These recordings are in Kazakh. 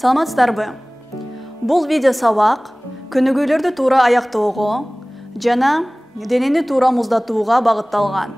саламатсыздарбы? Бул видео сабак көнүгүүлөрдү туура аяктоого жана денени туура муздатууга багытталган.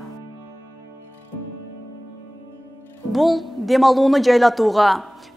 Бул дем алууну жайлатууга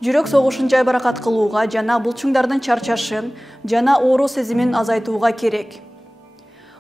жүрөк согушун жайбаракат кылууга жана булчуңдардын чарчашын жана оору сезимин азайтууга керек.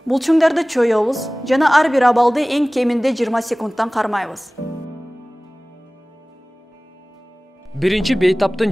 Булчуңдарды чоебуз жана ар бир абалды эң кеминде 20 секундтан кармайбыз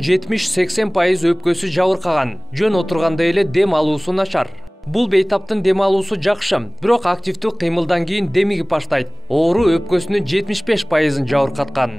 жетимиш сексен пайыз өпкөсү жабыркаган жөн отурганда эле дем алуусу начар бул бейтаптын дем активдүү кыймылдан кийин демигип баштайт оору өпкөсүнүн жетимиш беш пайызын жабыркаткан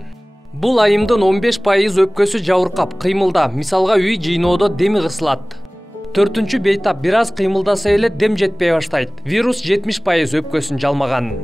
бул айымдын он беш пайыз өпкөсү жабыркап кыймылда мисалга үй жыйноодо деми кысылат төртүнчү бейтап бир аз кыймылдаса эле дем жетпей вирус жетимиш пайыз өпкөсүн жалмаган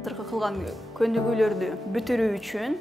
азыркы кылган көнүгүүлөрдү бүтүрүү үчүн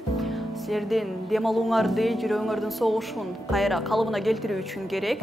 силердин дем алууңарды жүрөгүңөрдүн согушун кайра калыбына келтирүү үчүн керек.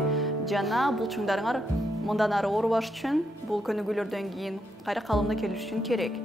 Жана булчуңдарыңар мындан ары оорубаш үчүн бул көнүгүүлөрдөн кийин кайра калыбына келиш үчүн керек.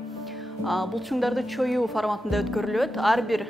Булчуңдарды чоюу форматында өткөрүлөт. Ар бир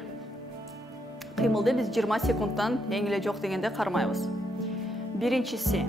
кыймылды биз жыйырма секундтан эң эле жок дегенде кармайбыз. Биринчиси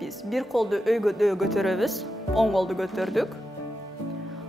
биз бир колду өйгөдө көтөрөбүз оң колду көтөрдүк.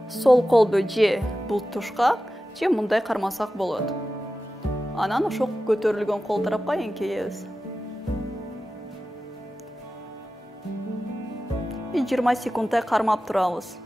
Сол колду же бул тушка же мындай кармасак болот. Анан ошол көтөрүлгөн кол тарапка эңкейебиз жыйырма секунддай кармап турабыз.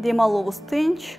Дем алуубуз тынч.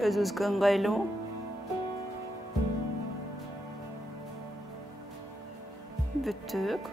Өзүбүзгө ыңгайлуу. Бүттүк.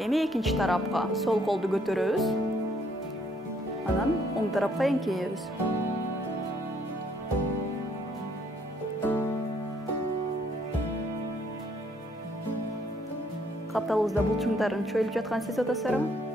Эми экинчи тарапка. Сол колду көтөрөбүз. Анан оң тарапка эңкейебиз капталыбызда булчуңдарын чоюлуп жатканын сезип атасыздарбы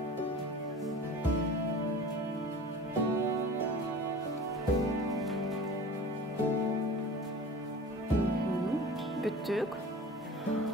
бүттүк.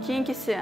Кийинкиси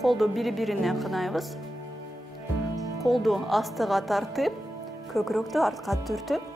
колду бири бирине кынайбыз. Колду астыга тартып көкүрөктү артка түртүп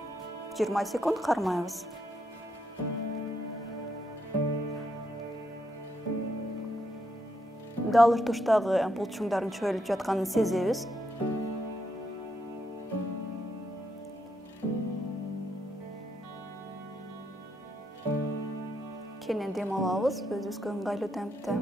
жыйырма секунд кармайбыз далыр туштагы булчуңдардын чоюлуп жатканын сезебиз. Кенен дем алабыз өзүбүзгө ыңгайлуу темпте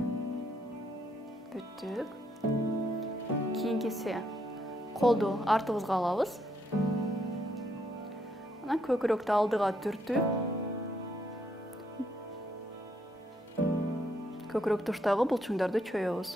бүттүк. Кийинкиси колду артыбызга алабыз. Анан көкүрөктү алдыга түртүп көкүрөк туштагы булчуңдарды чоебуз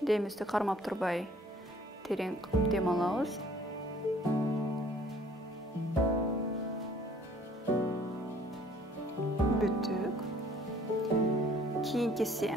демибизди кармап турбай терең дем алабыз бүттүк кийинкиси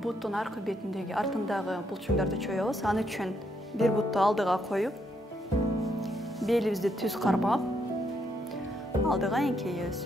буттун аркы бетиндеги артындагы булчуңдарды чоебуз ал үчүн бир бутту алдыга коюп белибизди түз кармап алдыга эңкейебиз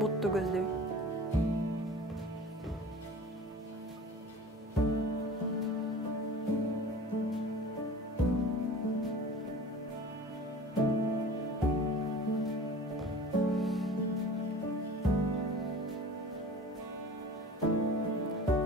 бутту көздөй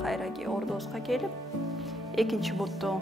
кайра ордубузга келип экинчи бутту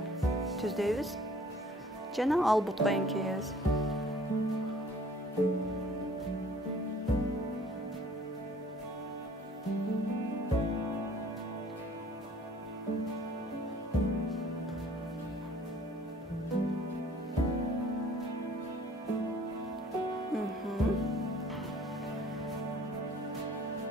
түздөйбүз. Жана ал бутка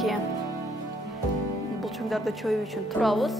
эңкейебиз булчуңдарды чоюу үчүн турабыз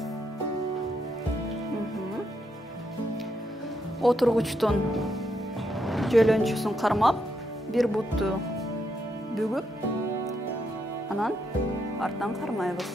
отургучтун жөлөнчүсүн кармап бир бутту бүгүп анан арттан кармайбыз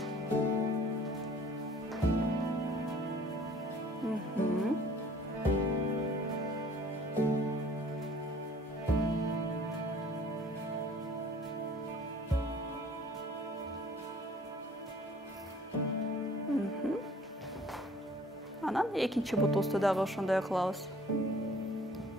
анан экинчи бутубузду дагы ошондой кылабыз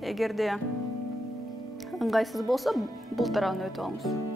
эгерде ыңгайсыз болсо бул тарабына өтүп алыңыз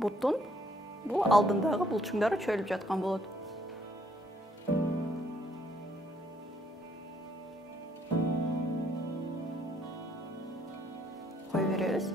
буттун бул алдындагы булчуңдары чөйүлүп жаткан болот кое беребиз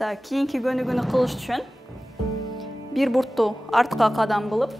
так кийинки көнүгүүнү кылыш үчүн бир буртту артка кадам кылып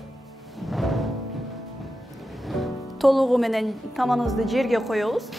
толугу менен таманыбызды жерге коебуз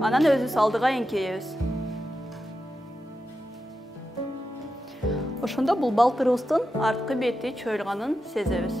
анан өзүбүз алдыга эңкейебиз ошондо бул балтырыбыздын арткы бети чоюлганын сезебиз.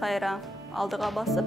Кайра алдыга басып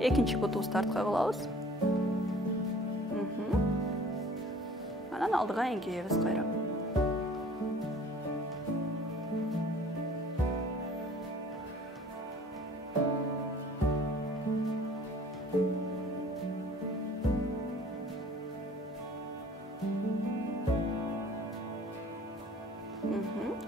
экинчи бутубузду артка кылабыз. Анан алдыга эңкейебиз кайра.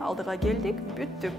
Алдыга келдик бүттүк.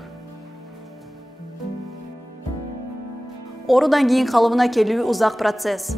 Оорудан кийин калыбына келүү узак процесс.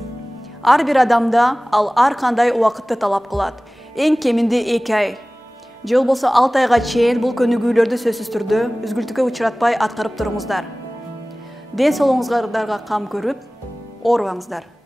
Ар бир адамда ал ар кандай убакытты талап кылат? Эң кеминде эки ай. Же болбосо алты айга чейин бул көнүгүүлөрдү сөзсүз түрдө үзгүлтүүгө учуратпай аткарып туруңуздар. Ден соолугуңуздарга кам көрүп оорубаңыздар